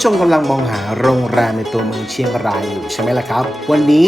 ผู้ชมกำลังมองหาโรงแรมในตัวเมืองเชียงรายอยู่ใช่ไหมล่ะครับ วันนี้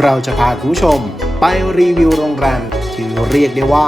เราจะพาคุณผู้ชม ไปรีวิวโรงแรมที่เรียกได้ว่า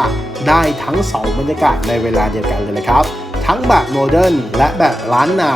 ได้ทั้งสองบรรยากาศในเวลาเดียวกันเลยนะครับ ทั้งแบบโมเดิร์นและแบบล้านนา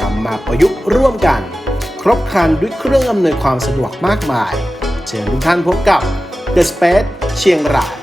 นำมาประยุกต์ร่วมกัน ครบครันด้วยเครื่องอำนวยความสะดวกมากมาย เชิญทุกท่านพบกับ The Space เชียงราย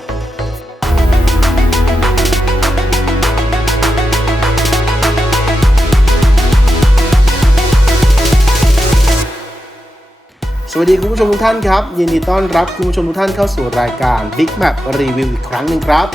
สวัสดีคุณผู้ชมทุกท่านครับยินดีต้อนรับคุณผู้ชมทุกท่านเข้าสู่รายการ Big Map Review อีกครั้งหนึ่งครับ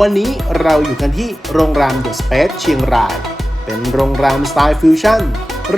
วันนี้เราอยู่กันที่โรงแรม The Space เชียงราย เป็นโรงแรมสไตล์ฟิวชั่น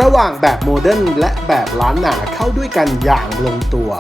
ระหว่างแบบโมเดิร์นและแบบล้านนาเข้าด้วยกันอย่างลงตัว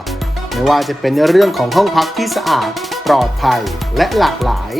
ไม่ว่าจะเป็นในเรื่องของห้องพักที่สะอาด ปลอดภัยและหลากหลาย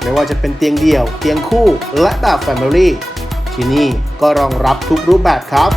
ไม่ว่าจะเป็นเตียงเดี่ยว เตียงคู่และแบบ Family ที่นี่ก็รองรับทุกรูปแบบครับ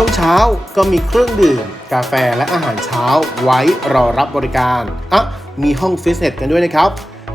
ช่วงเช้าก็มีเครื่องดื่ม กาแฟและอาหารเช้าไว้รอรับบริการอะมีห้องฟิตเนสกันด้วยนะครับ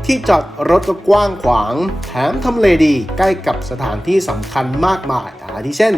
ที่จอดรถก็กว้างขวาง แถมทำเลดีใกล้กับสถานที่สำคัญมากมายอาทิเช่น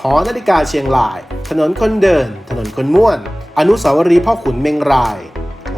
หอนาฬิกาเชียงราย ถนนคนเดิน ถนนคนม่วน อนุสาวรีย์พ่อขุนเมงราย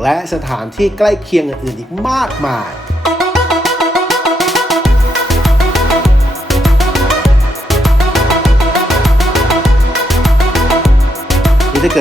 และสถานที่ใกล้เคียงอื่นๆอีกมากมาย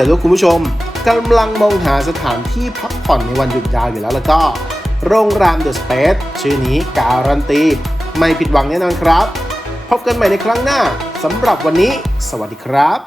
กิดว่าคุณผู้ชมกำลังมองหาสถานที่พักผ่อนในวันหยุดยาวอยู่แล้วแล้วก็ โรงแรม The Space ชื่อนี้การันตี ไม่ผิดหวังแน่นอนครับ พบกันใหม่ในครั้งหน้าสำหรับวันนี้ สวัสดีครับ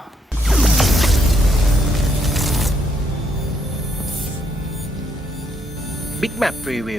Big Map Review